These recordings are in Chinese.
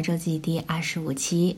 周记第二十五期。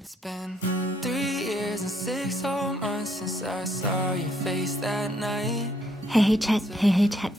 嘿嘿 check，嘿嘿 check。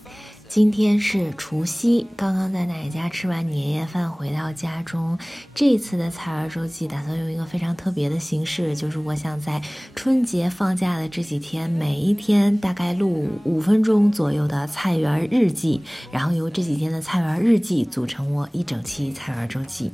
今天是除夕，刚刚在奶奶家吃完年夜饭，回到家中。这次的采儿周记打算用一个非常特别的形式，就是我想在春节放假的这几天，每一天大概录五分钟左右的菜园日记，然后由这几天的菜园日记组成我一整期菜园周记。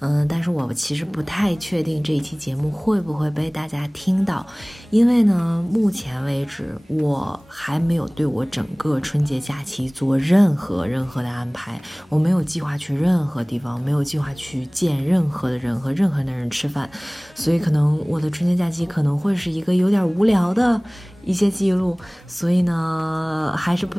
嗯，但是我其实不太确定这一期节目会不会被大家听到，因为呢，目前为止我还没有对我整个春节假期做任何任何的安排，我没有计划去任何地方，没有计划去见任何的人和任何的人吃饭，所以可能我的春节假期可能会是一个有点无聊的。一些记录，所以呢，还是不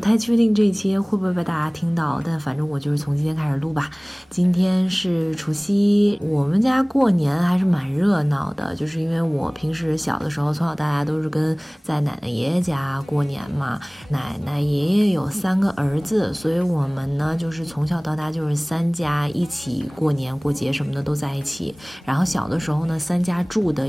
太确定这一期会不会被大家听到。但反正我就是从今天开始录吧。今天是除夕，我们家过年还是蛮热闹的，就是因为我平时小的时候从小到大都是跟在奶奶爷爷家过年嘛。奶奶爷爷有三个儿子，所以我们呢就是从小到大就是三家一起过年过节什么的都在一起。然后小的时候呢，三家住的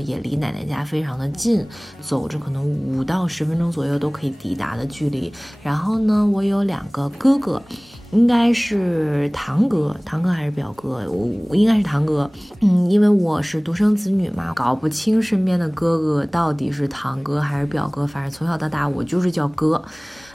也离奶奶家非常的近，走着可能五到。十分钟左右都可以抵达的距离。然后呢，我有两个哥哥，应该是堂哥，堂哥还是表哥？我应该是堂哥。嗯，因为我是独生子女嘛，搞不清身边的哥哥到底是堂哥还是表哥。反正从小到大我就是叫哥。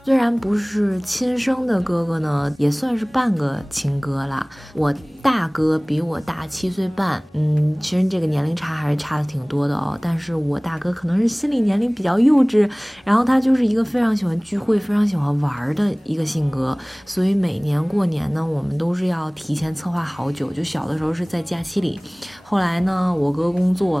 虽然不是亲生的哥哥呢，也算是半个亲哥啦。我大哥比我大七岁半，嗯，其实这个年龄差还是差的挺多的哦。但是我大哥可能是心理年龄比较幼稚，然后他就是一个非常喜欢聚会、非常喜欢玩儿的一个性格，所以每年过年呢，我们都是要提前策划好久。就小的时候是在假期里，后来呢，我哥工作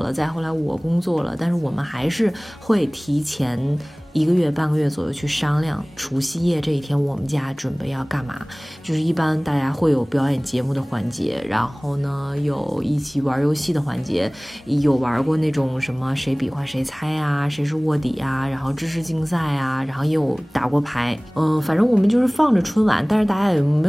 了，再后来我工作了，但是我们还是会提前。一个月半个月左右去商量除夕夜这一天我们家准备要干嘛，就是一般大家会有表演节目的环节，然后呢有一起玩游戏的环节，有玩过那种什么谁比划谁猜啊，谁是卧底啊，然后知识竞赛啊，然后也有打过牌，嗯，反正我们就是放着春晚，但是大家也没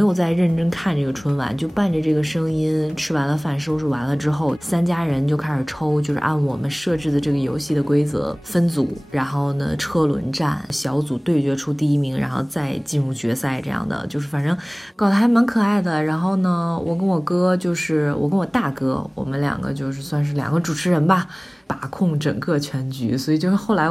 有在认真看这个春晚，就伴着这个声音，吃完了饭收拾完了之后，三家人就开始抽，就是按我们设置的这个游戏的规则分组，然后呢车轮。轮战小组对决出第一名，然后再进入决赛，这样的就是反正搞得还蛮可爱的。然后呢，我跟我哥就是我跟我大哥，我们两个就是算是两个主持人吧，把控整个全局。所以就是后来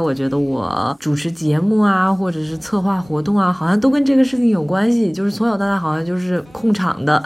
我觉得我主持节目啊，或者是策划活动啊，好像都跟这个事情有关系。就是从小到大好像就是控场的。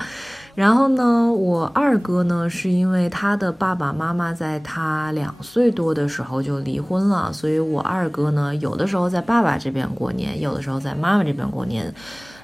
然后呢，我二哥呢，是因为他的爸爸妈妈在他两岁多的时候就离婚了，所以我二哥呢，有的时候在爸爸这边过年，有的时候在妈妈这边过年，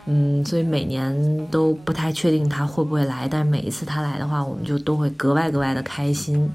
嗯，所以每年都不太确定他会不会来，但是每一次他来的话，我们就都会格外格外的开心。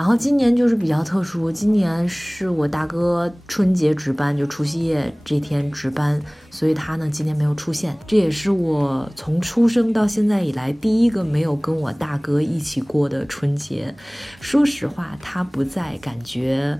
然后今年就是比较特殊，今年是我大哥春节值班，就除夕夜这天值班，所以他呢今年没有出现。这也是我从出生到现在以来第一个没有跟我大哥一起过的春节。说实话，他不在，感觉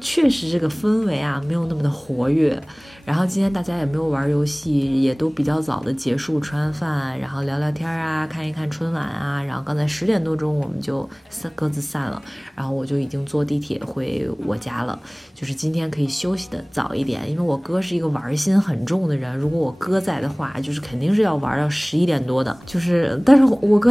确实这个氛围啊没有那么的活跃。然后今天大家也没有玩游戏，也都比较早的结束吃完饭，然后聊聊天啊，看一看春晚啊。然后刚才十点多钟我们就散各自散了，然后我就已经坐地铁回我家了。就是今天可以休息的早一点，因为我哥是一个玩心很重的人，如果我哥在的话，就是肯定是要玩到十一点多的。就是，但是我哥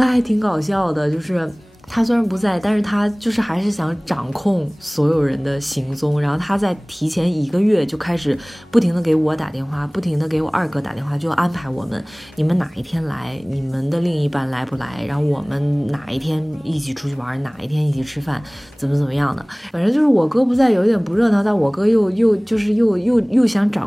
还挺搞笑的，就是。他虽然不在，但是他就是还是想掌控所有人的行踪。然后他在提前一个月就开始不停的给我打电话，不停的给我二哥打电话，就安排我们，你们哪一天来，你们的另一半来不来，然后我们哪一天一起出去玩，哪一天一起吃饭，怎么怎么样的。反正就是我哥不在，有点不热闹，但我哥又又就是又又又想掌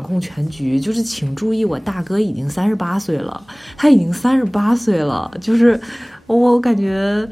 控全局。就是请注意，我大哥已经三十八岁了，他已经三十八岁了，就是。我感觉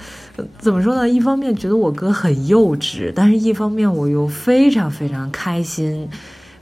怎么说呢？一方面觉得我哥很幼稚，但是一方面我又非常非常开心，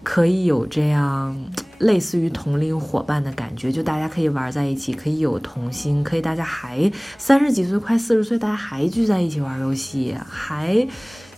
可以有这样类似于同龄伙伴的感觉，就大家可以玩在一起，可以有童心，可以大家还三十几岁快四十岁，大家还聚在一起玩游戏，还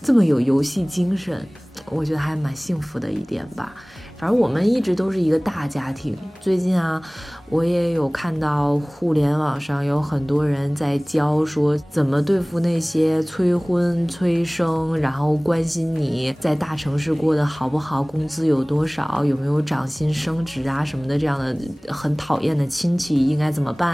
这么有游戏精神，我觉得还蛮幸福的一点吧。反正我们一直都是一个大家庭。最近啊，我也有看到互联网上有很多人在教说怎么对付那些催婚催生，然后关心你在大城市过得好不好，工资有多少，有没有涨薪升职啊什么的，这样的很讨厌的亲戚应该怎么办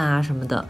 啊什么的。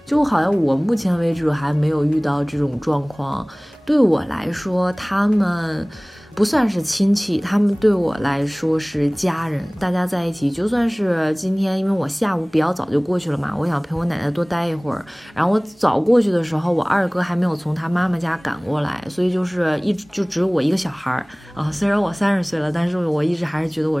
就好像我目前为止还没有遇到这种状况，对我来说，他们。不算是亲戚，他们对我来说是家人。大家在一起，就算是今天，因为我下午比较早就过去了嘛，我想陪我奶奶多待一会儿。然后我早过去的时候，我二哥还没有从他妈妈家赶过来，所以就是一直就只有我一个小孩儿啊。虽然我三十岁了，但是我一直还是觉得我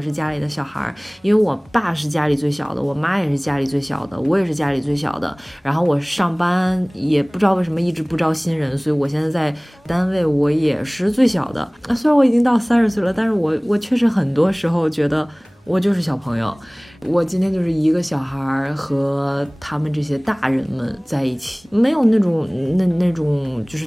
是家里的小孩儿，因为我爸是家里最小的，我妈也是家里最小的，我也是家里最小的。然后我上班也不知道为什么一直不招新人，所以我现在在单位我也是最小的。啊，虽然我。已经到三十岁了，但是我我确实很多时候觉得我就是小朋友，我今天就是一个小孩儿和他们这些大人们在一起，没有那种那那种就是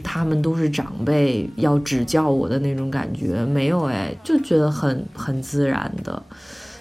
他们都是长辈要指教我的那种感觉，没有哎，就觉得很很自然的。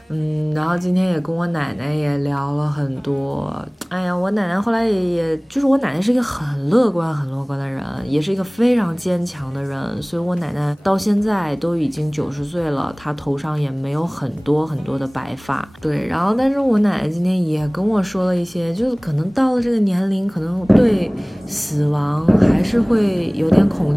嗯，然后今天也跟我奶奶也聊了很多。哎呀，我奶奶后来也也就是我奶奶是一个很乐观、很乐观的人，也是一个非常坚强的人。所以我奶奶到现在都已经九十岁了，她头上也没有很多很多的白发。对，然后但是我奶奶今天也跟我说了一些，就是可能到了这个年龄，可能对死亡还是会有点恐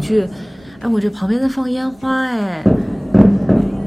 惧。哎，我这旁边在放烟花，哎。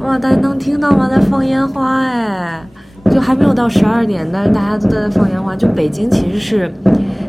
哇，大家能听到吗？在放烟花哎，就还没有到十二点，但是大家都在放烟花。就北京其实是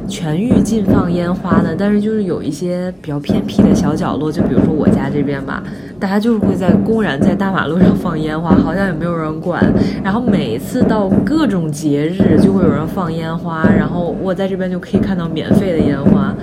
全域禁放烟花的，但是就是有一些比较偏僻的小角落，就比如说我家这边吧，大家就是会在公然在大马路上放烟花，好像也没有人管。然后每次到各种节日，就会有人放烟花，然后我在这边就可以看到免费的烟花，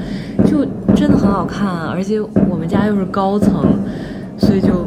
就真的很好看。而且我们家又是高层，所以就。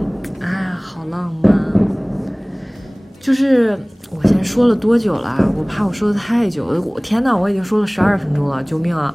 就是我先说了多久了？我怕我说的太久。我天哪，我已经说了十二分钟了，救命啊！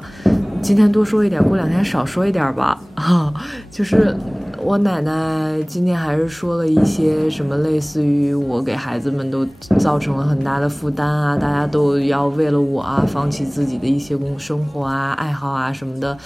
今天多说一点，过两天少说一点吧。啊，就是我奶奶今天还是说了一些什么，类似于我给孩子们都造成了很大的负担啊，大家都要为了我啊，放弃自己的一些工生活啊、爱好啊什么的。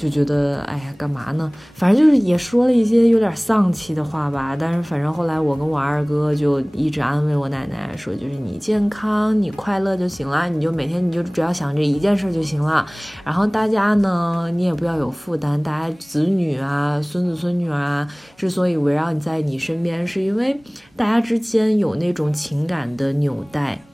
就觉得哎呀，干嘛呢？反正就是也说了一些有点丧气的话吧。但是反正后来我跟我二哥就一直安慰我奶奶说，就是你健康、你快乐就行了，你就每天你就只要想这一件事就行了。然后大家呢，你也不要有负担。大家子女啊、孙子孙女啊，之所以围绕你在你身边，是因为大家之间有那种情感的纽带。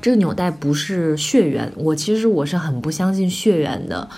这个纽带不是血缘，我其实我是很不相信血缘的。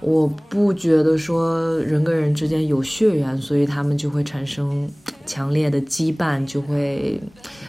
我不觉得说人跟人之间有血缘，所以他们就会产生强烈的羁绊，就会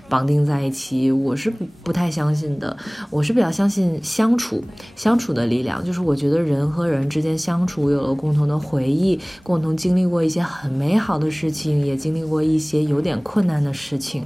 绑定在一起。我是不太相信的，我是比较相信相处相处的力量。就是我觉得人和人之间相处，有了共同的回忆，共同经历过一些很美好的事情，也经历过一些有点困难的事情。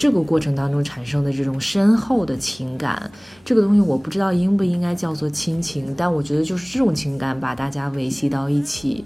这个过程当中产生的这种深厚的情感，这个东西我不知道应不应该叫做亲情，但我觉得就是这种情感把大家维系到一起。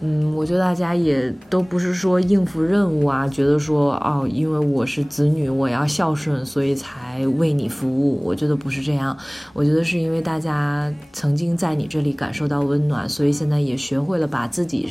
嗯，我觉得大家也都不是说应付任务啊，觉得说哦，因为我是子女，我要孝顺，所以才为你服务。我觉得不是这样，我觉得是因为大家曾经在你这里感受到温暖，所以现在也学会了把自己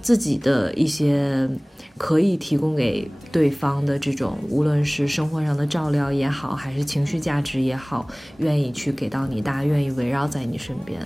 自己的一些。可以提供给对方的这种，无论是生活上的照料也好，还是情绪价值也好，愿意去给到你，大家愿意围绕在你身边。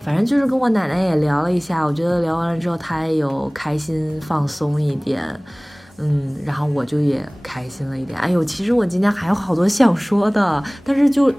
反正就是跟我奶奶也聊了一下，我觉得聊完了之后，她也有开心放松一点，嗯，然后我就也开心了一点。哎呦，其实我今天还有好多想说的，但是就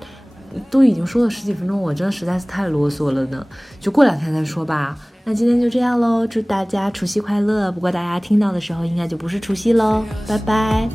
都已经说了十几分钟，我真的实在是太啰嗦了呢，就过两天再说吧。那今天就这样喽，祝大家除夕快乐！不过大家听到的时候应该就不是除夕喽，拜拜。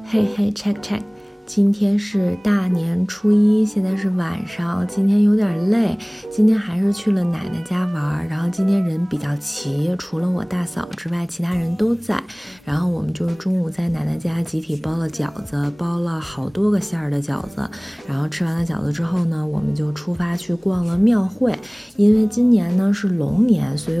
嘿嘿，check check。今天是大年初一，现在是晚上。今天有点累，今天还是去了奶奶家玩儿。然后今天人比较齐，除了我大嫂之外，其他人都在。然后我们就是中午在奶奶家集体包了饺子，包了好多个馅儿的饺子。然后吃完了饺子之后呢，我们就出发去逛了庙会。因为今年呢是龙年，所以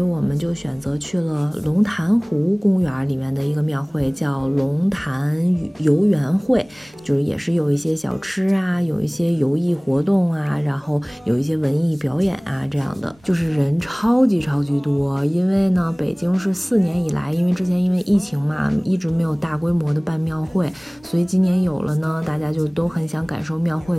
我们就选择去了龙潭湖公园里面的一个庙会，叫龙潭游园会，就是也。也是有一些小吃啊，有一些游艺活动啊，然后有一些文艺表演啊，这样的就是人超级超级多。因为呢，北京是四年以来，因为之前因为疫情嘛，一直没有大规模的办庙会，所以今年有了呢，大家就都很想感受庙会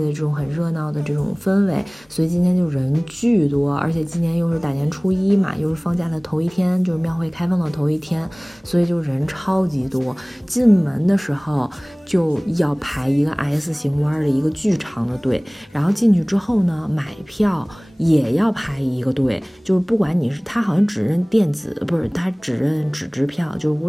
的这种很热闹的这种氛围，所以今天就人巨多，而且今年又是大年初一嘛，又是放假的头一天，就是庙会开放的头一天，所以就人超级多。进门的时候就要排一。个 S 型弯的一个巨长的队，然后进去之后呢，买票也要排一个队，就是不管你是他好像只认电子，不是他只认纸质票，就是无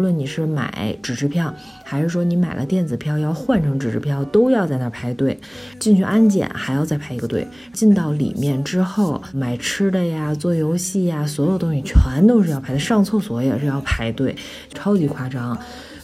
论你是买纸质票，还是说你买了电子票要换成纸质票，都要在那儿排队。进去安检还要再排一个队，进到里面之后买吃的呀、做游戏呀，所有东西全都是要排的，上厕所也是要排队，超级夸张。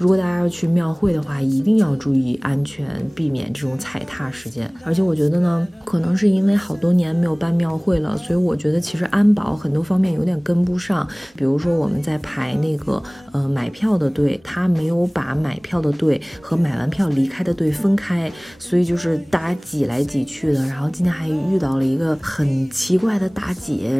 如果大家要去庙会的话，一定要注意安全，避免这种踩踏事件。而且我觉得呢，可能是因为好多年没有办庙会了，所以我觉得其实安保很多方面有点跟不上。比如说我们在排那个呃买票的队，他没有把买票的队和买完票离开的队分开，所以就是大家挤来挤去的。然后今天还遇到了一个很奇怪的大姐，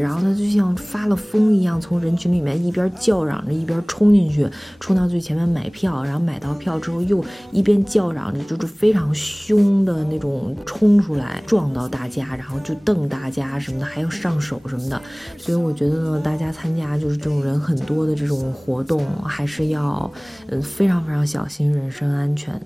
然后她就像发了疯一样，从人群里面一边叫嚷着一边冲进去，冲到最前面买票。然后买到票之后，又一边叫嚷着，就是非常凶的那种冲出来撞到大家，然后就瞪大家什么的，还要上手什么的。所以我觉得呢，大家参加就是这种人很多的这种活动，还是要嗯非常非常小心，人身安全。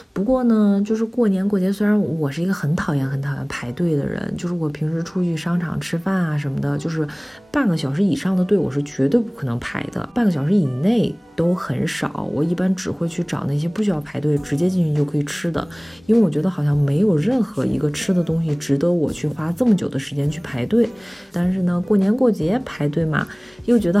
不过呢，就是过年过节，虽然我是一个很讨厌很讨厌排队的人，就是我平时出去商场吃饭啊什么的，就是半个小时以上的队我是绝对不可能排的，半个小时以内。都很少，我一般只会去找那些不需要排队，直接进去就可以吃的，因为我觉得好像没有任何一个吃的东西值得我去花这么久的时间去排队。但是呢，过年过节排队嘛，又觉得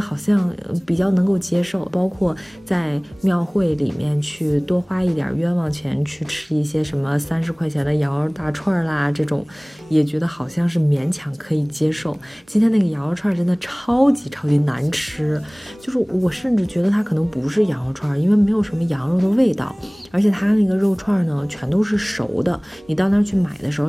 好像比较能够接受。包括在庙会里面去多花一点冤枉钱去吃一些什么三十块钱的羊肉大串啦，这种也觉得好像是勉强可以接受。今天那个羊肉串真的超级超级难吃，就是我甚至觉得它可能。不是羊肉串，因为没有什么羊肉的味道，而且它那个肉串呢，全都是熟的。你到那儿去买的时候，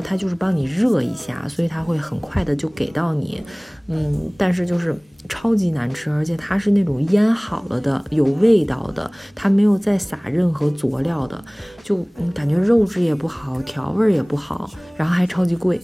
它就是帮你热一下，所以它会很快的就给到你。嗯，但是就是超级难吃，而且它是那种腌好了的，有味道的，它没有再撒任何佐料的，就感觉肉质也不好，调味也不好，然后还超级贵。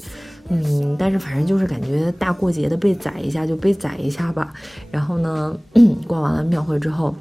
嗯，但是反正就是感觉大过节的被宰一下就被宰一下吧。然后呢，逛完了庙会之后。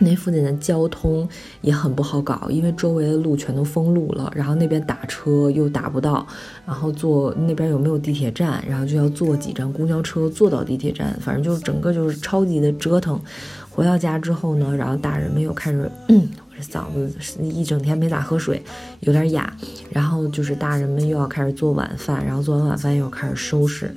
那附近的交通也很不好搞，因为周围的路全都封路了，然后那边打车又打不到，然后坐那边有没有地铁站，然后就要坐几站公交车坐到地铁站，反正就是整个就是超级的折腾。回到家之后呢，然后大人们又开始。嗓子一整天没咋喝水，有点哑。然后就是大人们又要开始做晚饭，然后做完晚饭又开始收拾，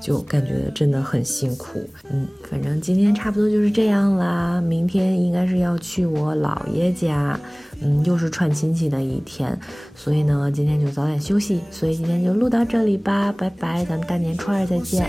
就感觉真的很辛苦。嗯，反正今天差不多就是这样啦。明天应该是要去我姥爷家，嗯，又是串亲戚的一天，所以呢，今天就早点休息。所以今天就录到这里吧，拜拜，咱们大年初二再见。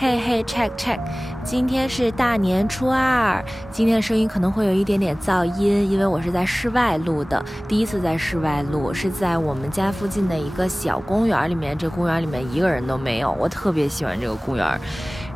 嘿嘿，check check，今天是大年初二，今天的声音可能会有一点点噪音，因为我是在室外录的，第一次在室外录，是在我们家附近的一个小公园里面，这公园里面一个人都没有，我特别喜欢这个公园。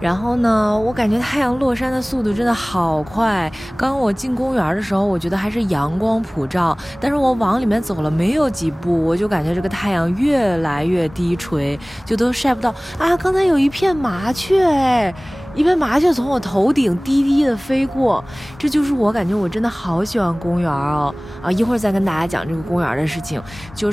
然后呢，我感觉太阳落山的速度真的好快。刚刚我进公园的时候，我觉得还是阳光普照，但是我往里面走了没有几步，我就感觉这个太阳越来越低垂，就都晒不到啊！刚才有一片麻雀，哎，一片麻雀从我头顶低低的飞过，这就是我感觉我真的好喜欢公园哦啊！一会儿再跟大家讲这个公园的事情。就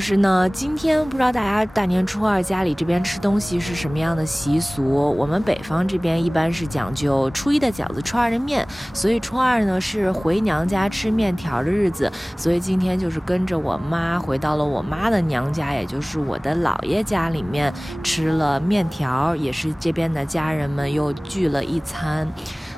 是呢，今天不知道大家大年初二家里这边吃东西是什么样的习俗？我们北方这边一般是讲究初一的饺子，初二的面，所以初二呢是回娘家吃面条的日子。所以今天就是跟着我妈回到了我妈的娘家，也就是我的姥爷家里面吃了面条，也是这边的家人们又聚。了一餐。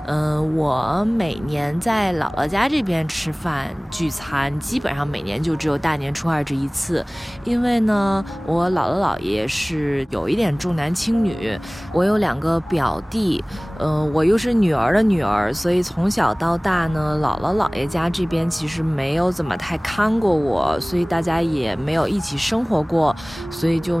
嗯，我每年在姥姥家这边吃饭聚餐，基本上每年就只有大年初二这一次，因为呢，我姥姥姥爷是有一点重男轻女，我有两个表弟，嗯，我又是女儿的女儿，所以从小到大呢，姥姥姥爷家这边其实没有怎么太看过我，所以大家也没有一起生活过，所以就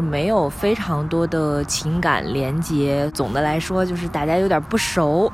没有非常多的情感连接。总的来说，就是大家有点不熟。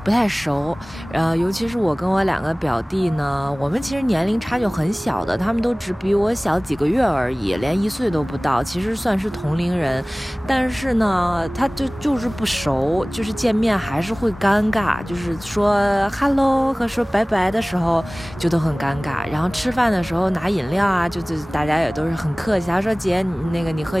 不太熟，呃，尤其是我跟我两个表弟呢，我们其实年龄差距很小的，他们都只比我小几个月而已，连一岁都不到，其实算是同龄人，但是呢，他就就是不熟，就是见面还是会尴尬，就是说 hello 和说拜拜的时候就都很尴尬，然后吃饭的时候拿饮料啊，就就大家也都是很客气，他说姐，那个你喝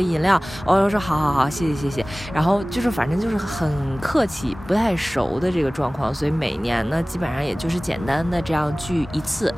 饮料，我说好好好，谢谢谢谢，然后就是反正就是很客气，不太熟的这个状。所以每年呢，基本上也就是简单的这样聚一次，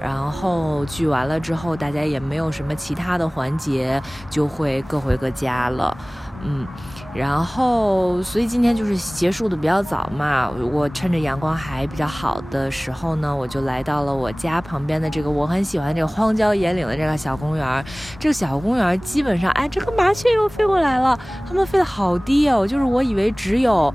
然后聚完了之后，大家也没有什么其他的环节，就会各回各家了。嗯，然后所以今天就是结束的比较早嘛，我趁着阳光还比较好的时候呢，我就来到了我家旁边的这个我很喜欢这个荒郊野岭的这个小公园。这个小公园基本上，哎，这个麻雀又飞过来了，它们飞得好低哦，就是我以为只有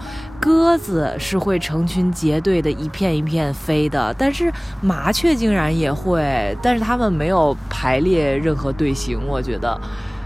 鸽子是会成群结队的一片一片飞的，但是麻雀竟然也会，但是它们没有排列任何队形，我觉得。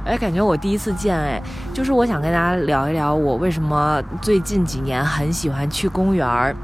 哎，感觉我第一次见哎，就是我想跟大家聊一聊，我为什么最近几年很喜欢去公园儿。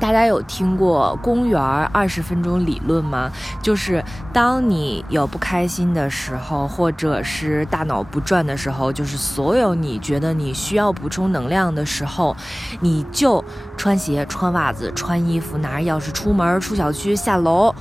大家有听过公园二十分钟理论吗？就是当你有不开心的时候，或者是大脑不转的时候，就是所有你觉得你需要补充能量的时候，你就穿鞋、穿袜子、穿衣服，拿着钥匙出门、出小区、下楼，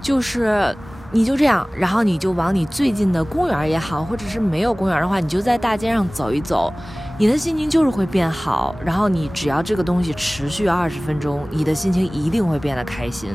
就是。你就这样，然后你就往你最近的公园也好，或者是没有公园的话，你就在大街上走一走。你的心情就是会变好，然后你只要这个东西持续二十分钟，你的心情一定会变得开心。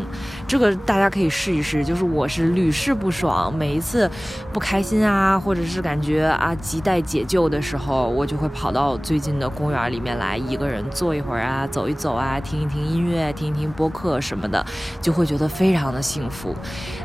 这个大家可以试一试，就是我是屡试不爽，每一次不开心啊，或者是感觉啊亟待解救的时候，我就会跑到最近的公园里面来，一个人坐一会儿啊，走一走啊，听一听音乐，听一听播客什么的，就会觉得非常的幸福。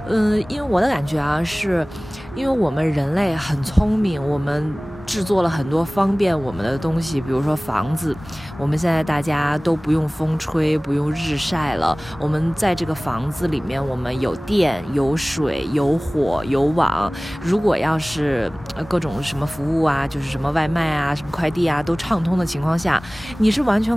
嗯，因为我的感觉啊，是因为我们人类很聪明，我们。制作了很多方便我们的东西，比如说房子，我们现在大家都不用风吹，不用日晒了。我们在这个房子里面，我们有电、有水、有火、有网。如果要是各种什么服务啊，就是什么外卖啊、什么快递啊都畅通的情况下，你是完全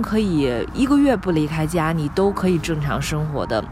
可以一个月不离开家，你都可以正常生活的。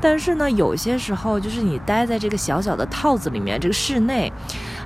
但是呢，有些时候就是你待在这个小小的套子里面，这个室内。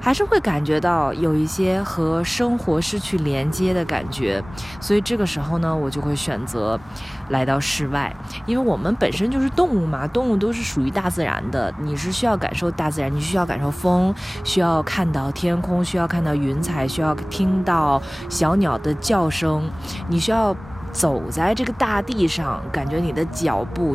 还是会感觉到有一些和生活失去连接的感觉，所以这个时候呢，我就会选择来到室外，因为我们本身就是动物嘛，动物都是属于大自然的，你是需要感受大自然，你需要感受风，需要看到天空，需要看到云彩，需要听到小鸟的叫声，你需要走在这个大地上，感觉你的脚步、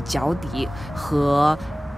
脚底和。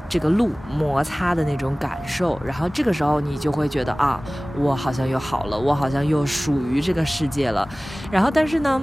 这个路摩擦的那种感受，然后这个时候你就会觉得啊，我好像又好了，我好像又属于这个世界了。然后，但是呢，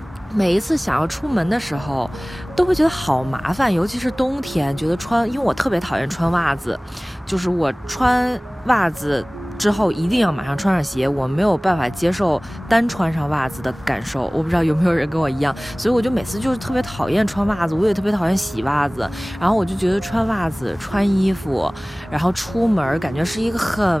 每一次想要出门的时候，都会觉得好麻烦，尤其是冬天，觉得穿，因为我特别讨厌穿袜子，就是我穿袜子。之后一定要马上穿上鞋，我没有办法接受单穿上袜子的感受。我不知道有没有人跟我一样，所以我就每次就是特别讨厌穿袜子，我也特别讨厌洗袜子。然后我就觉得穿袜子、穿衣服，然后出门感觉是一个很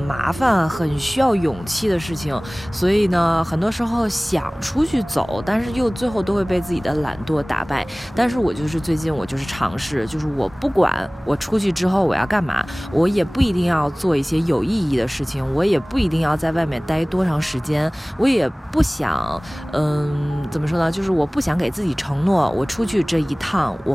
麻烦、很需要勇气的事情。所以呢，很多时候想出去走，但是又最后都会被自己的懒惰打败。但是我就是最近我就是尝试，就是我不管我出去之后我要干嘛，我也不一定要做一些有意义的事情。我也不一定要在外面待多长时间，我也不想，嗯，怎么说呢？就是我不想给自己承诺，我出去这一趟，我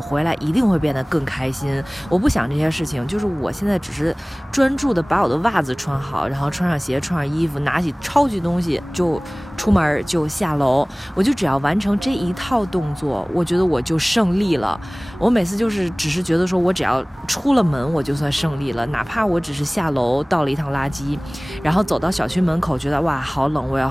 回来一定会变得更开心。我不想这些事情，就是我现在只是专注的把我的袜子穿好，然后穿上鞋，穿上衣服，拿起超级东西就出门就下楼，我就只要完成这一套动作，我觉得我就胜利了。我每次就是只是觉得说我只要出了门，我就算胜利了，哪怕我只是下楼倒了一趟垃圾，然后走到小区门口，觉得哇好冷，我要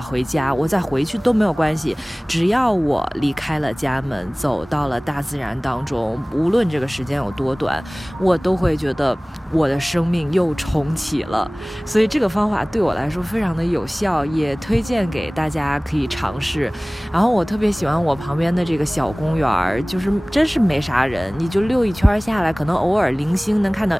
回家，我再回去都没有关系，只要我离开了家门，走到了大自然当中，无论这个时间有多短，我都会觉得我的生命又重启了。所以这个方法对我来说非常的有效，也推荐给大家可以尝试。然后我特别喜欢我旁边的这个小公园，就是真是没啥人，你就溜一圈下来，可能偶尔零星能看到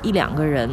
一两个人。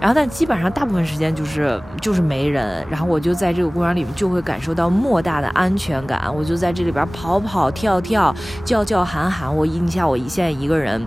然后，但基本上大部分时间就是就就是没人，然后我就在这个公园里面就会感受到莫大的安全感。我就在这里边跑跑跳跳，叫叫喊喊。我一下我一现在一个人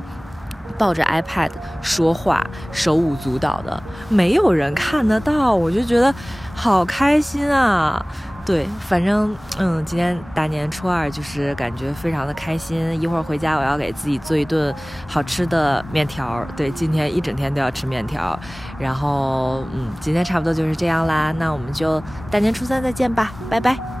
抱着 iPad 说话，手舞足蹈的，没有人看得到，我就觉得好开心啊。对，反正嗯，今天大年初二就是感觉非常的开心。一会儿回家我要给自己做一顿好吃的面条。对，今天一整天都要吃面条。然后嗯，今天差不多就是这样啦。那我们就大年初三再见吧，拜拜。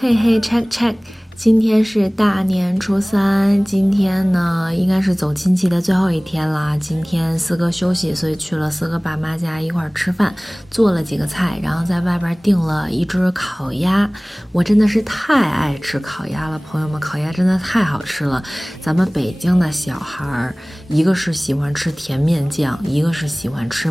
嘿嘿，check check。今天是大年初三，今天呢应该是走亲戚的最后一天啦。今天四哥休息，所以去了四哥爸妈家一块儿吃饭，做了几个菜，然后在外边订了一只烤鸭。我真的是太爱吃烤鸭了，朋友们，烤鸭真的太好吃了。咱们北京的小孩儿，一个是喜欢吃甜面酱，一个是喜欢吃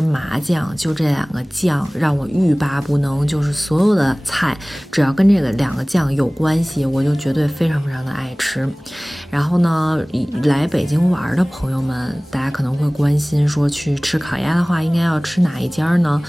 麻酱，就这两个酱让我欲罢不能。就是所有的菜，只要跟这个两个酱有关系，我就绝对。非常非常的爱吃，然后呢，来北京玩的朋友们，大家可能会关心说，去吃烤鸭的话，应该要吃哪一家呢？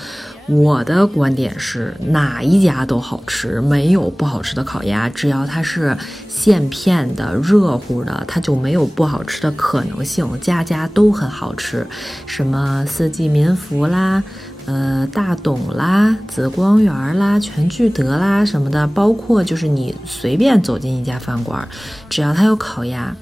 我的观点是，哪一家都好吃，没有不好吃的烤鸭，只要它是现片的、热乎的，它就没有不好吃的可能性，家家都很好吃，什么四季民福啦。呃，大董啦，紫光园啦，全聚德啦什么的，包括就是你随便走进一家饭馆，只要它有烤鸭，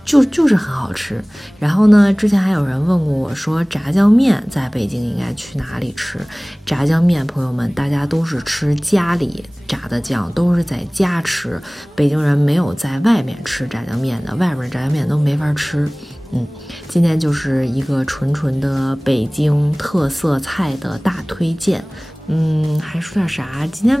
就就是很好吃。然后呢，之前还有人问过我说，炸酱面在北京应该去哪里吃？炸酱面，朋友们，大家都是吃家里炸的酱，都是在家吃。北京人没有在外面吃炸酱面的，外面炸酱面都没法吃。嗯，今天就是一个纯纯的北京特色菜的大推荐。嗯，还说点啥？今天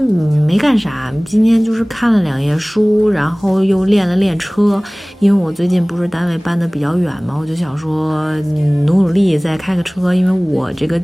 没干啥，今天就是看了两页书，然后又练了练车。因为我最近不是单位搬的比较远嘛，我就想说努努力再开个车，因为我这个。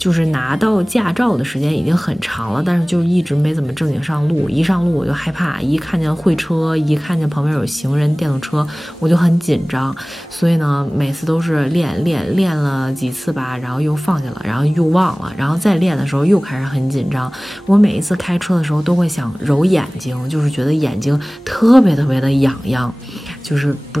就是拿到驾照的时间已经很长了，但是就一直没怎么正经上路。一上路我就害怕，一看见会车，一看见旁边有行人、电动车，我就很紧张。所以呢，每次都是练练练了几次吧，然后又放下了，然后又忘了，然后再练的时候又开始很紧张。我每一次开车的时候都会想揉眼睛，就是觉得眼睛特别特别的痒痒，就是不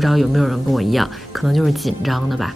知道有没有人跟我一样，可能就是紧张的吧。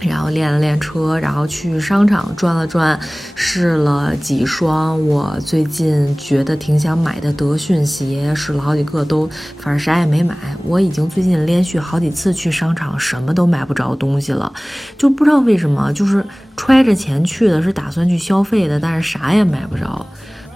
然后练了练车，然后去商场转了转，试了几双我最近觉得挺想买的德训鞋，试了好几个都，反正啥也没买。我已经最近连续好几次去商场，什么都买不着东西了，就不知道为什么，就是揣着钱去的，是打算去消费的，但是啥也买不着。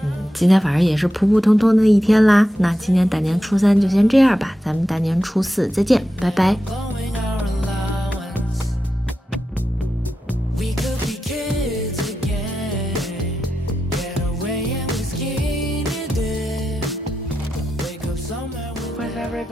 嗯，今天反正也是普普通通的一天啦。那今天大年初三就先这样吧，咱们大年初四再见，拜拜。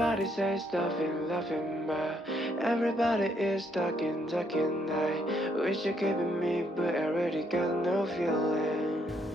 Everybody say stuffing, laughing, but everybody is talking, talking. I wish you could be me, but I already got no feeling.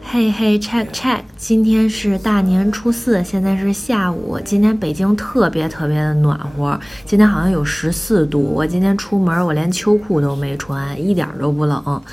嘿嘿，check check，今天是大年初四，现在是下午。今天北京特别特别的暖和，今天好像有十四度。我今天出门，我连秋裤都没穿，一点都不冷。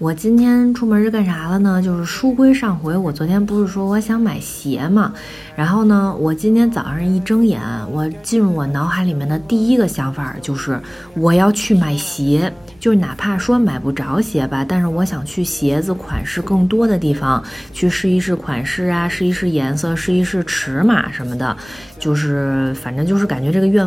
我今天出门是干啥了呢？就是书归上回，我昨天不是说我想买鞋嘛，然后呢，我今天早上一睁眼，我进入我脑海里面的第一个想法就是我要去买鞋，就是哪怕说买不着鞋吧，但是我想去鞋子款式更多的地方去试一试款式啊，试一试颜色，试一试尺码什么的，就是反正就是感觉这个愿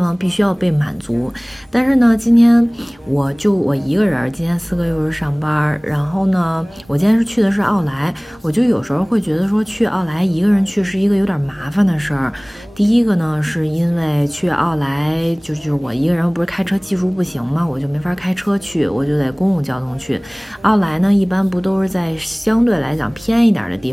望必须要被满足。但是呢，今天我就我一个人，今天四个又是上班，然后。呢，我今天是去的是奥莱，我就有时候会觉得说去奥莱一个人去是一个有点麻烦的事儿。第一个呢，是因为去奥莱就就是我一个人不是开车技术不行嘛，我就没法开车去，我就得公共交通去。奥莱呢，一般不都是在相对来讲偏一点的地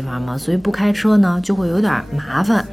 方嘛，所以不开车呢就会有点麻烦。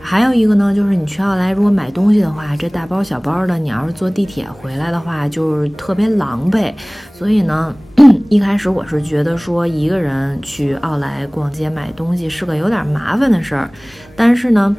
还有一个呢，就是你去奥莱如果买东西的话，这大包小包的，你要是坐地铁回来的话，就是特别狼狈。所以呢。一开始我是觉得说一个人去奥莱逛街买东西是个有点麻烦的事儿，但是呢，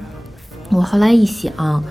我后来一想，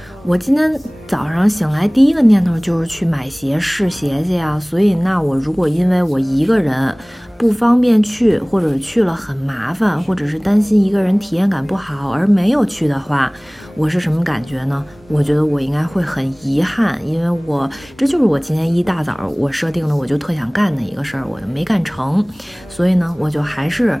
我今天早上醒来第一个念头就是去买鞋试鞋去呀，所以那我如果因为我一个人不方便去，或者去了很麻烦，或者是担心一个人体验感不好而没有去的话。我是什么感觉呢？我觉得我应该会很遗憾，因为我这就是我今天一大早我设定的，我就特想干的一个事儿，我就没干成，所以呢，我就还是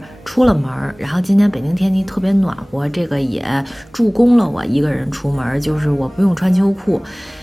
出了门儿。然后今天北京天气特别暖和，这个也助攻了我一个人出门，就是我不用穿秋裤。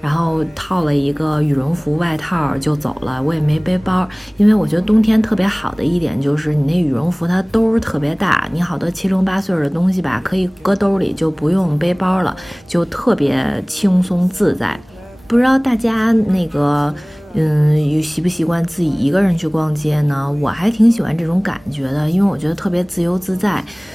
然后套了一个羽绒服外套就走了，我也没背包，因为我觉得冬天特别好的一点就是你那羽绒服它兜儿特别大，你好多七零八碎的东西吧可以搁兜里，就不用背包了，就特别轻松自在。不知道大家那个。嗯，习不习惯自己一个人去逛街呢？我还挺喜欢这种感觉的，因为我觉得特别自由自在。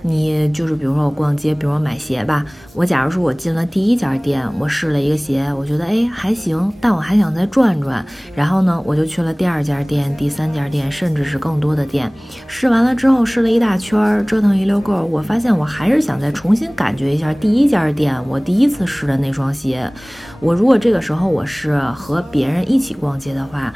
你就是比如说我逛街，比如说买鞋吧，我假如说我进了第一家店，我试了一个鞋，我觉得哎还行，但我还想再转转，然后呢我就去了第二家店、第三家店，甚至是更多的店。试完了之后，试了一大圈，折腾一溜够，我发现我还是想再重新感觉一下第一家店我第一次试的那双鞋。我如果这个时候我是和别人一起逛。街的话，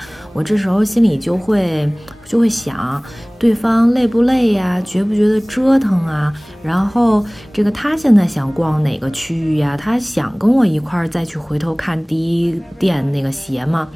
我这时候心里就会就会想，对方累不累呀？觉不觉得折腾啊？然后这个他现在想逛哪个区域呀？他想跟我一块儿再去回头看第一店那个鞋吗？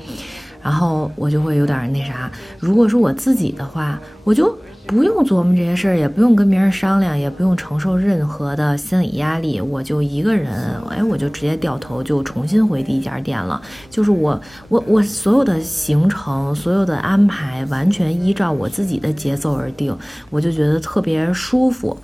然后我就会有点那啥。如果说我自己的话，我就。不用琢磨这些事儿，也不用跟别人商量，也不用承受任何的心理压力，我就一个人，哎，我就直接掉头就重新回第一家店了。就是我，我，我所有的行程，所有的安排，完全依照我自己的节奏而定，我就觉得特别舒服。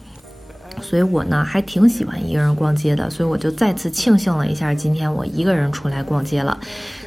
所以我呢，还挺喜欢一个人逛街的，所以我就再次庆幸了一下，今天我一个人出来逛街了。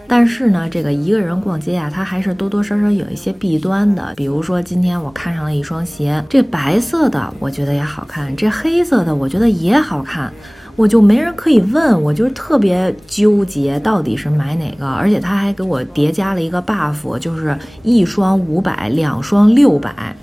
但是呢，这个一个人逛街呀，它还是多多少少有一些弊端的。比如说，今天我看上了一双鞋，这白色的我觉得也好看，这黑色的我觉得也好看，我就没人可以问，我就是特别纠结，到底是买哪个。而且他还给我叠加了一个 buff，就是一双五百，两双六百，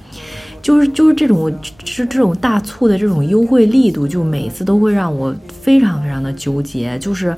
就是就是这种是这种大促的这种优惠力度，就每次都会让我非常非常的纠结，就是。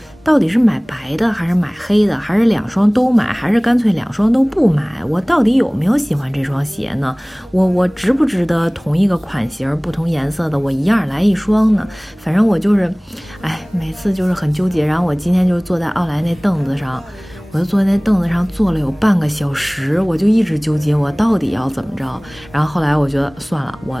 到底是买白的还是买黑的，还是两双都买，还是干脆两双都不买？我到底有没有喜欢这双鞋呢？我我值不值得同一个款型、不同颜色的我一样来一双呢？反正我就是，哎，每次就是很纠结。然后我今天就坐在奥莱那凳子上，我就坐在那凳子上坐了有半个小时，我就一直纠结我到底要怎么着。然后后来我觉得算了，我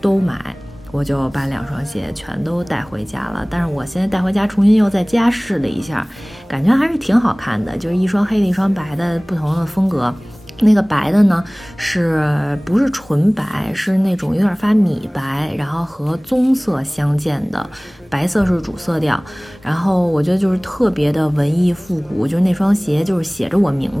都买。我就把两双鞋全都带回家了，但是我现在带回家重新又在家试了一下，感觉还是挺好看的，就是一双黑的，一双白的，不同的风格。那个白的呢，是不是纯白？是那种有点发米白，然后和棕色相间的。白色是主色调，然后我觉得就是特别的文艺复古，就是那双鞋就是写着我名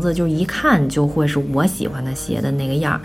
字，就是一看就会是我喜欢的鞋的那个样儿。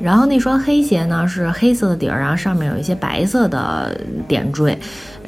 然后那双黑鞋呢是黑色的底儿，然后上面有一些白色的点缀。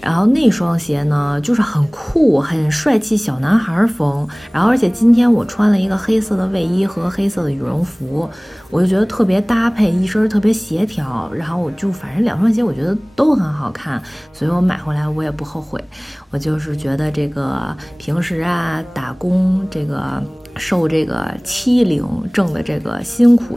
然后那双鞋呢，就是很酷、很帅气小男孩风。然后而且今天我穿了一个黑色的卫衣和黑色的羽绒服，我就觉得特别搭配，一身特别协调。然后我就反正两双鞋我觉得都很好看，所以我买回来我也不后悔。我就是觉得这个平时啊打工这个。受这个欺凌挣的这个辛苦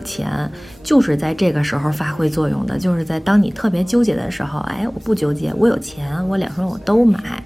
钱，就是在这个时候发挥作用的。就是在当你特别纠结的时候，哎，我不纠结，我有钱，我两双我都买。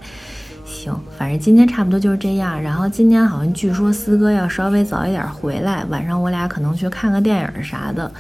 行，反正今天差不多就是这样。然后今天好像据说四哥要稍微早一点回来，晚上我俩可能去看个电影啥的。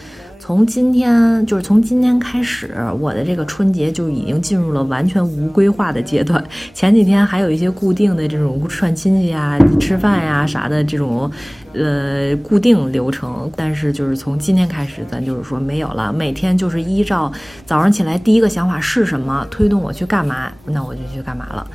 从今天就是从今天开始，我的这个春节就已经进入了完全无规划的阶段。前几天还有一些固定的这种串亲戚呀、吃饭呀啥的这种，呃，固定流程。但是就是从今天开始，咱就是说没有了。每天就是依照早上起来第一个想法是什么，推动我去干嘛，那我就去干嘛了。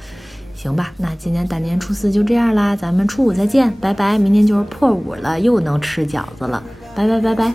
行吧，那今年大年初四就这样啦，咱们初五再见，拜拜。明天就是破五了，又能吃饺子了，拜拜拜拜。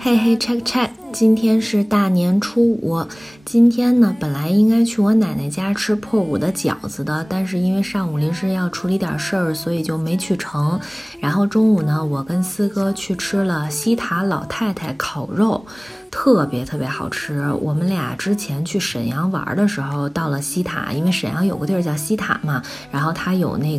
嘿嘿，check check，今天是大年初五。今天呢，本来应该去我奶奶家吃破五的饺子的，但是因为上午临时要处理点事儿，所以就没去成。然后中午呢，我跟四哥去吃了西塔老太太烤肉。特别特别好吃。我们俩之前去沈阳玩的时候，到了西塔，因为沈阳有个地儿叫西塔嘛，然后它有那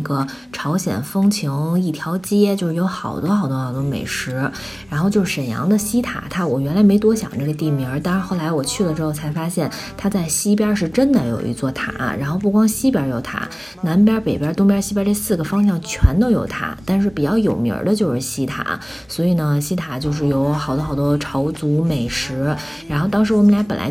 个朝鲜风情一条街，就是有好多好多好多美食。然后就是沈阳的西塔，它我原来没多想这个地名，但是后来我去了之后才发现，它在西边是真的有一座塔。然后不光西边有塔，南边、北边、东边、西边这四个方向全都有塔。但是比较有名的就是西塔，所以呢，西塔就是有好多好多朝族美食。食，然后当时我们俩本来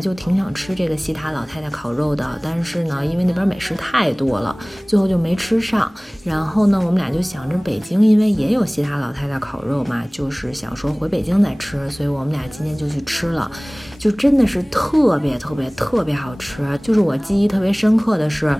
就挺想吃这个西塔老太太烤肉的，但是呢，因为那边美食太多了，最后就没吃上。然后呢，我们俩就想着北京，因为也有西塔老太太烤肉嘛，就是想说回北京再吃，所以我们俩今天就去吃了，就真的是特别特别特别好吃。就是我记忆特别深刻的是。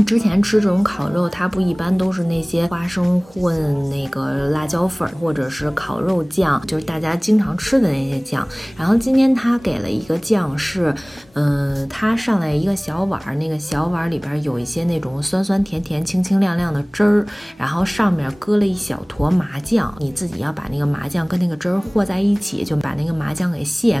之前吃这种烤肉，它不一般都是那些花生混那个辣椒粉，或者是烤肉酱，就是大家经常吃的那些酱。然后今天他给了一个酱，是，嗯，他上来一个小碗，那个小碗里边有一些那种酸酸甜甜、清清亮亮的汁儿，然后上面搁了一小坨麻酱，你自己要把那个麻酱跟那个汁儿和在一起，就把那个麻酱给卸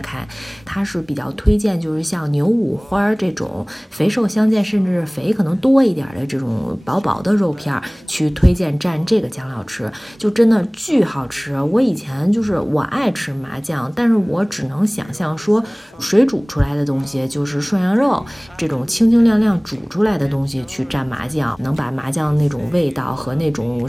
开。他是比较推荐，就是像牛五花这种肥瘦相间，甚至肥可能多。一点的这种薄薄的肉片儿，去推荐蘸这个酱料吃，就真的巨好吃。我以前就是我爱吃麻酱，但是我只能想象说水煮出来的东西，就是涮羊肉这种清清亮亮煮出来的东西去蘸麻酱，能把麻酱那种味道和那种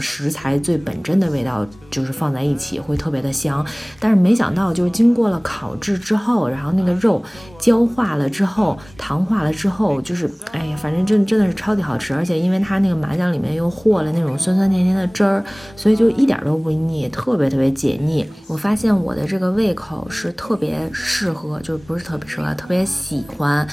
食材最本真的味道就是放在一起，会特别的香。但是没想到，就是经过了烤制之后，然后那个肉焦化了之后，糖化了之后，就是哎呀，反正真真的是超级好。吃，而且因为它那个麻酱里面又和了那种酸酸甜甜的汁儿，所以就一点都不腻，特别特别解腻。我发现我的这个胃口是特别适合，就是不是特别适合，特别喜欢。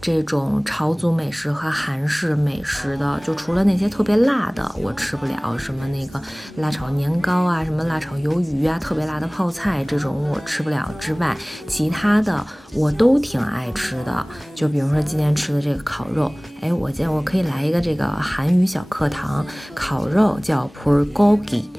这种朝族美食和韩式美食的，就除了那些特别辣的，我吃不了，什么那个辣炒年糕啊，什么辣炒鱿鱼啊，特别辣的泡菜这种我吃不了之外，其他的我都挺爱吃的。就比如说今天吃的这个烤肉，哎，我见我可以来一个这个韩语小课堂，烤肉叫 p u r g o g i。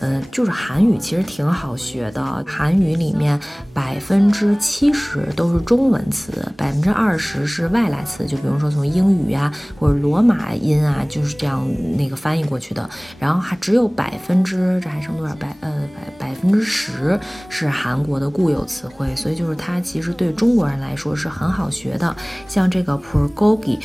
嗯，就是韩语其实挺好学的。韩语里面百分之七十都是中文词，百分之二十是外来词。就比如说从英语啊或者罗马音啊，就是这样那个翻译过去的。然后还只有百分之这还剩多少百呃百百分之十是韩国的固有词汇。所以就是它其实对中国人来说是很好学的。像这个 purgogi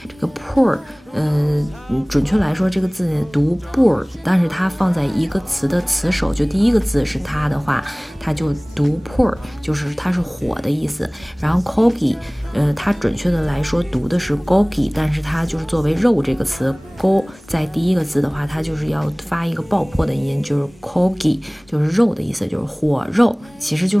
这个 pur。嗯，准确来说，这个字读 “bur”，但是它放在一个词的词首，就第一个字是它的话，它就读 “pur”，就是它是火的意思。然后 “kogi” 呃，它准确的来说读的是 gogi，但是它就是作为肉这个词，go 在第一个字的话，它就是要发一个爆破的音，就是 kogi，就是肉的意思，就是火肉，其实就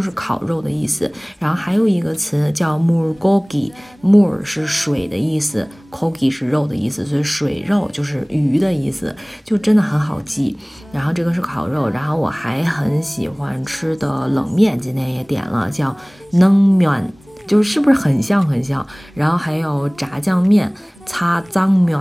是烤肉的意思。然后还有一个词叫 murgogi，mur 是水的意思，kogi 是肉的意思，所以水肉就是鱼的意思，就真的很好记。然后这个是烤肉，然后我还很喜欢吃的冷面，今天也点了，叫 neng mian，就是是不是很像很像？然后还有炸酱面，擦脏面，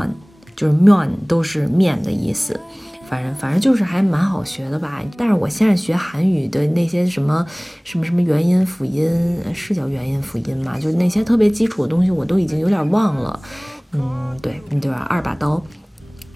就是面都是面的意思。反正反正就是还蛮好学的吧。但是我现在学韩语的那些什么什么什么元音辅音，是叫元音辅音吗？就是那些特别基础的东西，我都已经有点忘了。嗯，对，对吧？二把刀。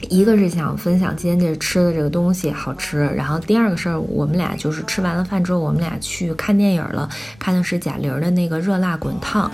一个是想分享今天这吃的这个东西好吃，然后第二个事儿，我们俩就是吃完了饭之后，我们俩去看电影了，看的是贾玲的那个《热辣滚烫》。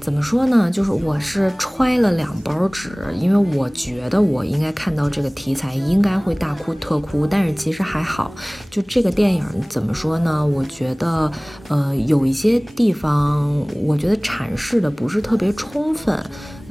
怎么说呢？就是我是揣了两包纸，因为我觉得我应该看到这个题材应该会大哭特哭，但是其实还好。就这个电影怎么说呢？我觉得，呃，有一些地方我觉得阐释的不是特别充分。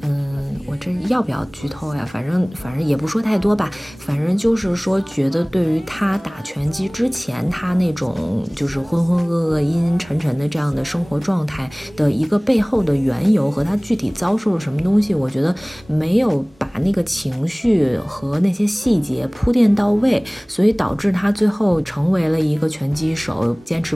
嗯，我这要不要剧透呀？反正反正也不说太多吧。反正就是说，觉得对于他打拳击之前他那种就是浑浑噩噩、阴阴沉沉的这样的生活状态的一个背后的缘由和他具体遭受了什么东西，我觉得没有把那个情绪和那些细节铺垫到位，所以导致他最后成为了一个拳击手，坚持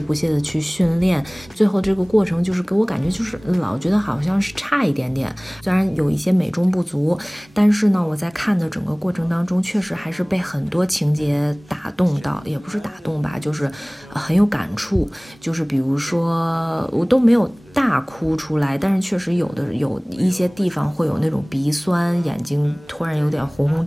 不懈的去训练，最后这个过程就是给我感觉就是老觉得好像是差一点点，虽然。有一些美中不足，但是呢，我在看的整个过程当中，确实还是被很多情节打动到，也不是打动吧，就是很有感触。就是比如说，我都没有。大哭出来，但是确实有的有一些地方会有那种鼻酸，眼睛突然有点红红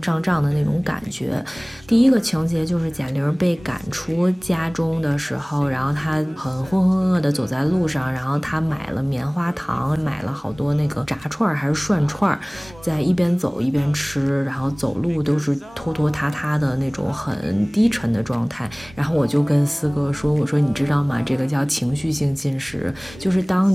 胀胀的那种感觉。第一个情节就是贾玲被赶出家中的时候，然后她很浑浑噩噩的走在路上，然后她买了棉花糖，买了好多那个炸串还是涮串，在一边走一边吃，然后走路都是拖拖沓沓的那种很低沉的状态。然后我就跟四哥说：“我说你知道吗？这个叫情绪性进食，就是当。”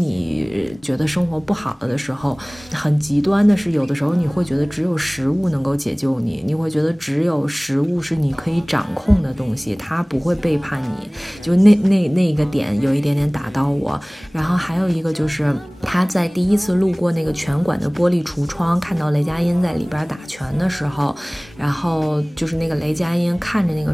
你觉得生活不好了的时候，很极端的是，有的时候你会觉得只有食物能够解救你，你会觉得只有食物是你可以掌控的东西，它不会背叛你。就那那那个点有一点点打到我。然后还有一个就是他在第一次路过那个拳馆的玻璃橱窗，看到雷佳音在里边打拳的时候，然后就是那个雷佳音看着那个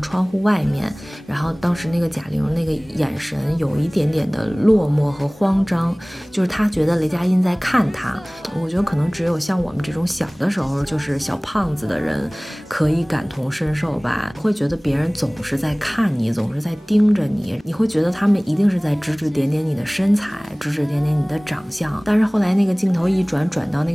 窗户外面，然后当时那个贾玲那个眼神有一点点的落寞和慌张。就是他觉得雷佳音在看他，我觉得可能只有像我们这种小的时候就是小胖子的人可以感同身受吧，会觉得别人总是在看你，总是在盯着你，你会觉得他们一定是在指指点点你的身材，指指点点你的长相。但是后来那个镜头一转，转到那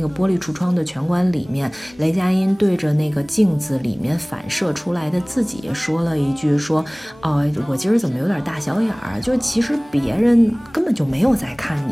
个玻璃橱窗的全馆里面，雷佳音对着那个镜子里面反射出来的自己说了一句：“说哦，我今儿怎么有点大小眼儿？就其实别人根本就没有在看你。”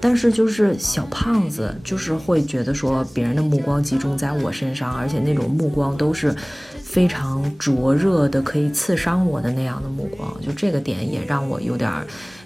但是就是小胖子，就是会觉得说别人的目光集中在我身上，而且那种目光都是非常灼热的，可以刺伤我的那样的目光。就这个点也让我有点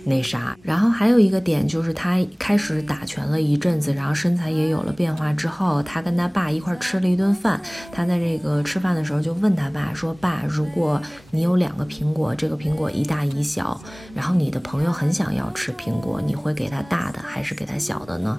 那啥。然后还有一个点就是他开始打拳了一阵子，然后身材也有了变化之后，他跟他爸一块吃了一顿饭。他在这个吃饭的时候就问他爸说：“爸，如果你有两个苹果，这个苹果一大一小，然后你的朋友很想要吃苹果，你会给他大？”大的还是给他小的呢？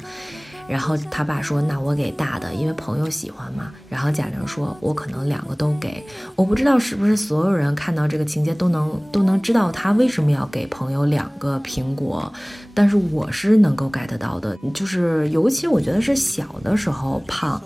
然后他爸说：“那我给大的，因为朋友喜欢嘛。”然后贾玲说：“我可能两个都给。”我不知道是不是所有人看到这个情节都能都能知道他为什么要给朋友两个苹果，但是我是能够 get 到的，就是尤其我觉得是小的时候胖。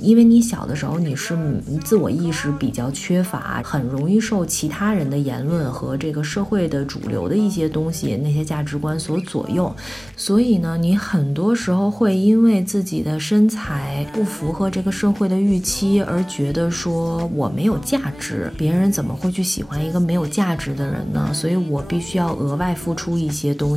因为你小的时候你是自我意识比较缺乏，很容易受其他人的言论和这个社会的主流的一些东西、那些价值观所左右，所以呢，你很多时候会因为自己的身材不符合这个社会的预期而觉得说我没有价值，别人怎么会去喜欢一个没有价值的人呢？所以我必须要额外付出一些东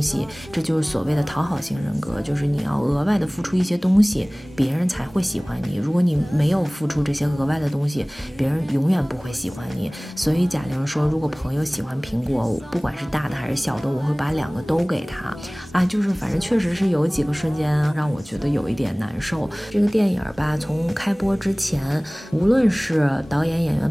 西，这就是所谓的讨好型人格，就是你要额外的付出一些东西，别人才会喜欢你。如如果你没有付出这些额外的东西，别人永远不会喜欢你。所以贾玲说，如果朋友喜欢苹果，不管是大的还是小的，我会把两个都给他。啊，就是反正确实是有几个瞬间让我觉得有一点难受。这个电影吧，从开播之前，无论是导演演员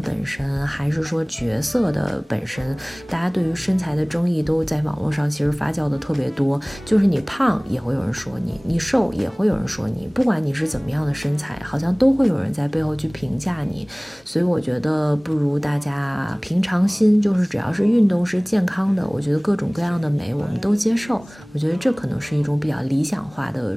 本身，还是说角色的本身，大家对于身材的争议都在网络上其实发酵的特别多。就是你胖也会有人说你，你瘦也会有人说你，不管你是怎么样的身材，好像都会有人在背后去评价你。所以我觉得不如大家平常心，就是只要是运动是健康的，我觉得各种各样的美我们都接受。我觉得这可能是一种比较理想化的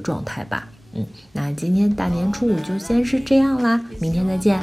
状态吧。嗯，那今天大年初五就先是这样啦，明天再见。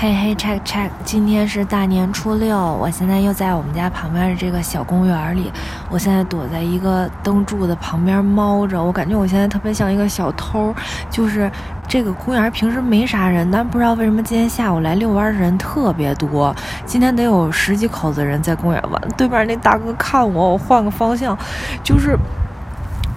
嘿嘿，check check，今天是大年初六，我现在又在我们家旁边的这个小公园里，我现在躲在一个灯柱的旁边猫着，我感觉我现在特别像一个小偷。就是这个公园平时没啥人，但不知道为什么今天下午来遛弯的人特别多，今天得有十几口子人在公园玩。对面那大哥看我，我换个方向，就是。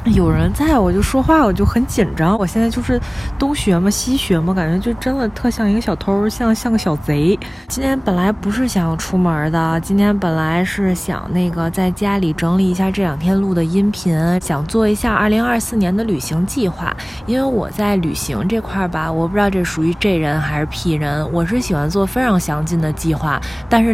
有人在我就说话，我就很紧张。我现在就是东学嘛，西学嘛，感觉就真的特像一个小偷，像像个小贼。今天本来不是想要出门的，今天本来是想那个在家里整理一下这两天录的音频，想做一下二零二四年的旅行计划。因为我在旅行这块吧，我不知道这属于 J 人还是 P 人，我是喜欢做非常详尽的计划，但是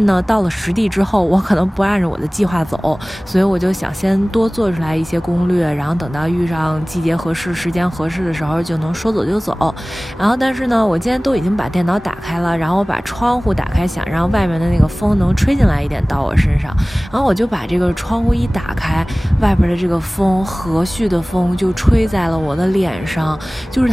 呢，到了实地之后，我可能不按照我的计划走，所以我就想先多做出来一些攻略，然后。等到遇上季节合适、时间合适的时候，就能说走就走。然后，但是呢，我今天都已经把电脑打开了，然后我把窗户打开，想让外面的那个风能吹进来一点到我身上。然后我就把这个窗户一打开，外边的这个风和煦的风就吹在了我的脸上。就是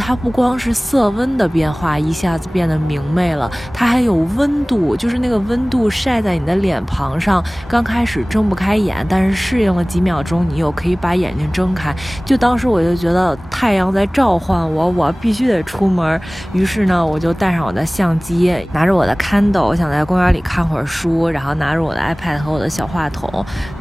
它不光是色温的变化一下子变得明媚了，它还有温度，就是那个温度晒在你的脸庞上。刚开始睁不开眼，但是适应了几秒钟，你又可以把眼睛睁开。就当时我就觉得太阳在召唤我，我必须得出门。于是呢，我就带上我的相机，拿着我的 Kindle，我想在公园里看会儿书，然后拿着我的 iPad 和我的小话筒，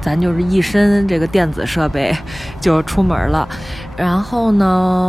咱就是一身这个电子设备就出门了。然后呢，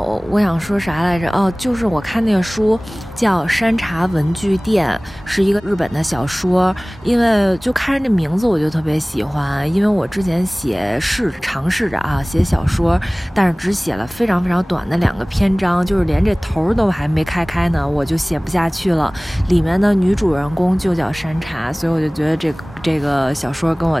我我想说啥来着？哦，就是我看那个书叫《山茶文具店》，是一个日本的小说。因为就看着这名字，我就特别喜欢。因为我之前写试尝试着啊写小说，但是只写了非常非常短的两个篇章，就是连这头都还没开开呢，我就写不下去了。里面的女主人公就叫山茶，所以我就觉得这个这个小说跟我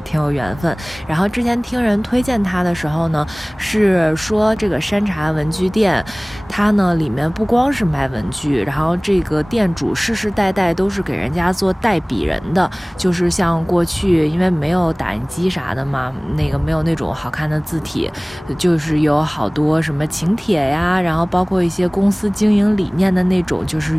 挺有缘分。然后之前听人推荐它的时候呢，是说这。个山茶文具店，它呢里面不光是卖文具，然后这个店主世世代代都是给人家做代笔人的，就是像过去因为没有打印机啥的嘛，那个没有那种好看的字体，就是有好多什么请帖呀，然后包括一些公司经营理念的那种，就是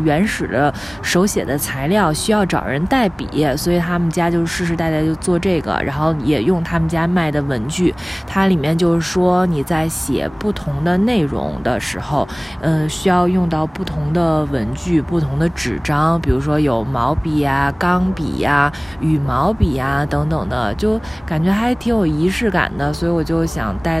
原始的手写的材料需要找人代笔，所以他们家就是代代就做这个，然后也用他们家卖的文具，它里面就是说你在写不同。的内容的时候，嗯，需要用到不同的文具、不同的纸张，比如说有毛笔呀、钢笔呀、羽毛笔呀等等的，就感觉还挺有仪式感的。所以我就想带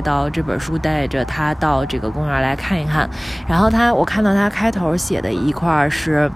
到这本书，带着它到这个公园来看一看。然后他，我看到他开头写的一块是。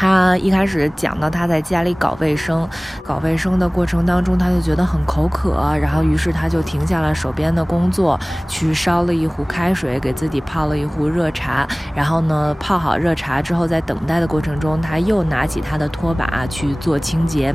他一开始讲到他在家里搞卫生，搞卫生的过程当中，他就觉得很口渴，然后于是他就停下了手边的工作，去烧了一壶开水，给自己泡了一壶热茶。然后呢，泡好热茶之后，在等待的过程中，他又拿起他的拖把去做清洁。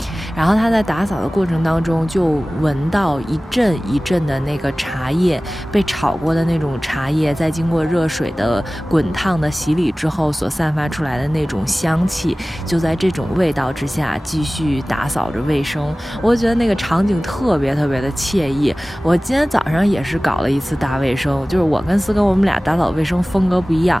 然后他在打扫的过程当中，就闻到一阵一阵的那个茶叶被炒过的那种茶叶，在经过热水的滚烫的洗礼之后所散发出来的那种香。气就在这种味道之下继续打扫着卫生，我觉得那个场景特别特别的惬意。我今天早上也是搞了一次大卫生，就是我跟思哥我们俩打扫卫生风格不一样，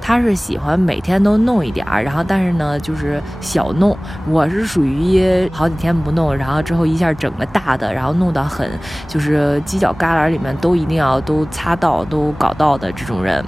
他是喜欢每天都弄一点儿，然后但是呢就是小弄，我是属于好几天不弄，然后之后一下整个大的，然后弄到很就是犄角旮旯里面都一定要都擦到都搞到的这种人。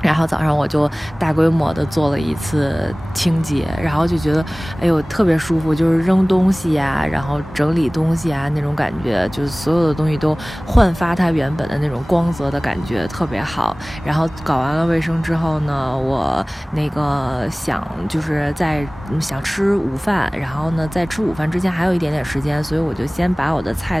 然后早上我就大规模的做了一次清洁，然后就觉得，哎呦，特别舒服，就是扔东西呀，然后整理东西啊，那种感觉，就是所有的东西都焕发它原本的那种光泽的感觉，特别好。然后搞完了卫生之后呢，我那个想就是在想吃午饭，然后呢，在吃午饭之前还有一点点时间，所以我就先把我的菜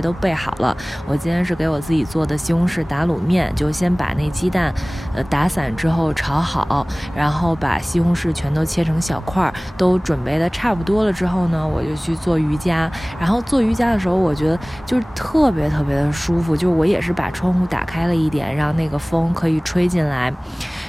都备好了。我今天是给我自己做的西红柿打卤面，就先把那鸡蛋，呃，打散之。之后炒好，然后把西红柿全都切成小块儿，都准备的差不多了之后呢，我就去做瑜伽。然后做瑜伽的时候，我觉得就是特别特别的舒服，就我也是把窗户打开了一点，让那个风可以吹进来。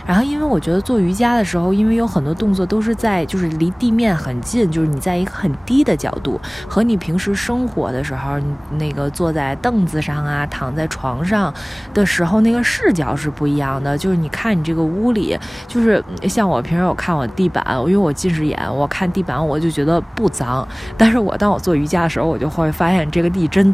然后，因为我觉得做瑜伽的时候，因为有很多动作都是在就是离地面很近，就是你在一个很低的角度，和你平时生活的时候，那个坐在凳子上啊，躺在床上的时候，那个视角是不一样的。就是你看你这个屋里，就是像我平时我看我地板，因为我近视眼，我看地板我就觉得不脏，但是我当我做瑜伽的时候，我就会发现这个地真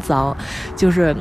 脏，就是。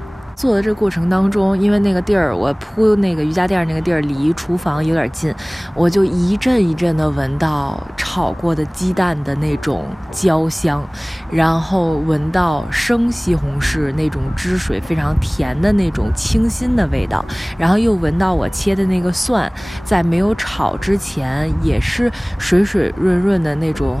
做的这过程当中，因为那个地儿我铺那个瑜伽垫那个地儿离厨房有点近，我就一阵一阵的闻到炒过的鸡蛋的那种焦香，然后闻到生西红柿那种汁水非常甜的那种清新的味道，然后又闻到我切的那个蒜在没有炒之前也是水水润润的那种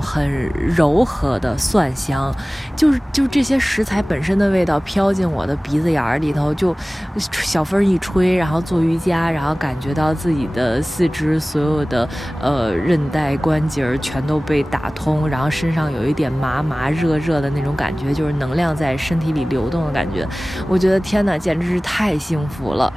很柔和的蒜香，就是就这些食材本身的味道飘进我的鼻子眼里。里头就小风一吹，然后做瑜伽，然后感觉到自己的四肢所有的呃韧带关节全都被打通，然后身上有一点麻麻热热的那种感觉，就是能量在身体里流动的感觉。我觉得天哪，简直是太幸福了。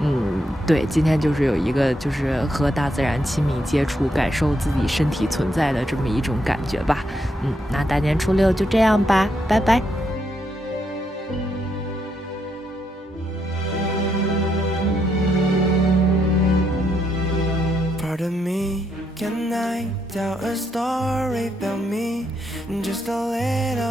嗯，对，今天就是有一个就是和大自然亲密接触，感受自己身体存在的这么一种感觉吧。嗯，那大年初六就这样吧，拜拜。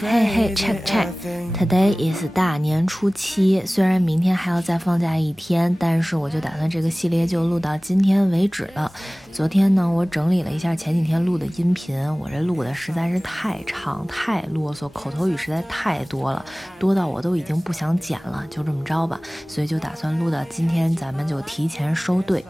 嘿嘿，check check，Today is 大年初七。虽然明天还要再放假一天，但是我就打算这个系列就录到今天为止了。昨天呢，我整理了一下前几天录的音频，我这录的实在是太长、太啰嗦，口头语实在太多了，多到我都已经不想剪了。就这么着吧，所以就打算录到今天，咱们就提前收队。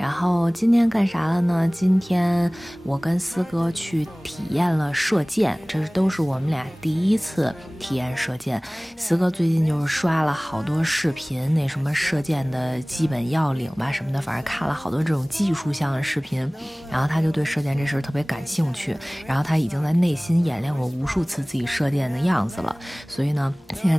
然后今天干啥了呢？今天我跟四哥去体验了射箭，这都是我们俩第一次体验射箭。四哥最近就是刷了好多视频，那什么射箭的基本要领吧什么的，反正看了好多这种技术项的视频，然后他就对射箭这事特别感兴趣。然后他已经在内心演练过无数次自己射箭的样子了。所以呢，现在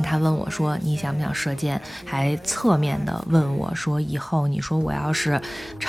他问我说：“你想不想射箭？”还侧面的问我说：“以后你说我要是……”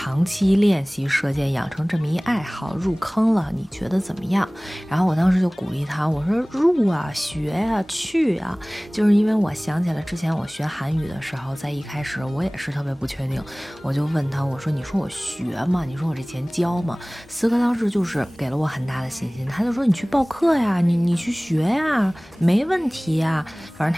长期练习射箭，养成这么一爱好，入坑了，你觉得怎么样？然后我当时就鼓励他，我说入啊，学呀，去啊，就是因为我想起了之前我学韩语的时候，在一开始我也是特别不确定，我就问他，我说你说我学吗？你说我这钱交吗？思科当时就是给了我很大的信心，他就说你去报课呀，你你去学呀，没问题呀，反正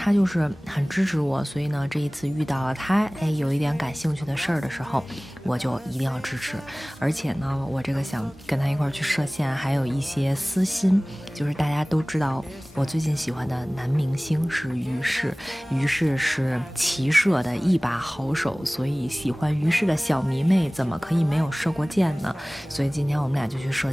他就是很支持我，所以呢，这一次遇到了他，哎，有一点感兴趣的事儿的时候，我就。一定要支持，而且呢，我这个想跟他一块儿去射线，还有一些私心，就是大家都知道，我最近喜欢的男明星是于适，于适是骑射的一把好手，所以喜欢于适的小迷妹怎么可以没有射过箭呢？所以今天我们俩就去射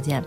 箭。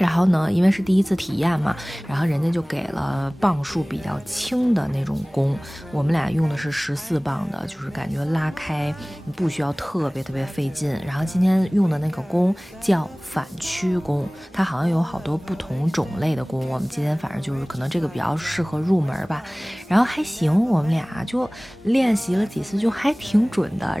然后呢，因为是第一次体验嘛，然后人家就给了磅数比较轻的那种弓，我们俩用的是十四磅的，就是感觉拉开不需要特别特别费劲。然后今天用的那个弓叫反曲弓，它好像有好多不同种类的弓，我们今天反正就是可能这个比较适合入门吧。然后还行，我们俩就练习了几次，就还挺准的。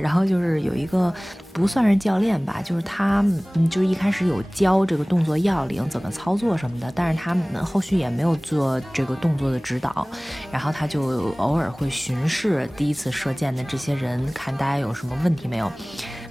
然后就是有一个。不算是教练吧，就是他，嗯，就是一开始有教这个动作要领怎么操作什么的，但是他们后续也没有做这个动作的指导，然后他就偶尔会巡视第一次射箭的这些人，看大家有什么问题没有。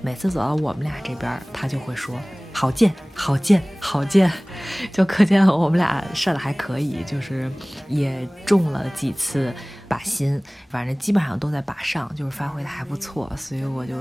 每次走到我们俩这边，他就会说。好箭，好箭，好箭，就可见我们俩射的还可以，就是也中了几次靶心，反正基本上都在靶上，就是发挥的还不错，所以我就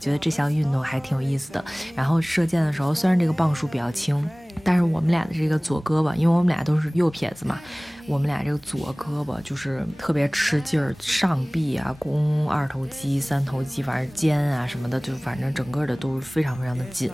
觉得这项运动还挺有意思的。然后射箭的时候，虽然这个磅数比较轻。但是我们俩的这个左胳膊，因为我们俩都是右撇子嘛，我们俩这个左胳膊就是特别吃劲儿，上臂啊、肱二头肌、三头肌，反正肩啊什么的，就反正整个的都是非常非常的紧。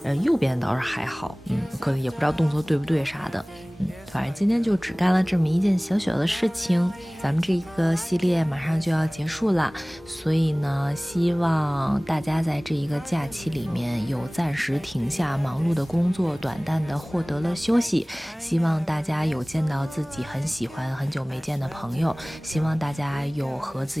呃，右边倒是还好，嗯，可能也不知道动作对不对啥的，嗯，反正今天就只干了这么一件小小的事情。咱们这个系列马上就要结束了，所以呢，希望大家在这一个假期里面有暂时停下忙碌的工作，短暂。的获得了休息，希望大家有见到自己很喜欢、很久没见的朋友，希望大家有和自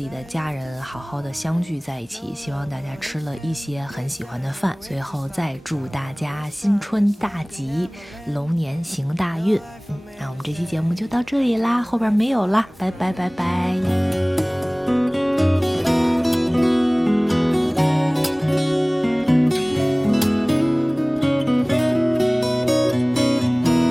己的家人好好的相聚在一起，希望大家吃了一些很喜欢的饭。最后再祝大家新春大吉，龙年行大运。嗯，那我们这期节目就到这里啦，后边没有啦，拜拜拜拜。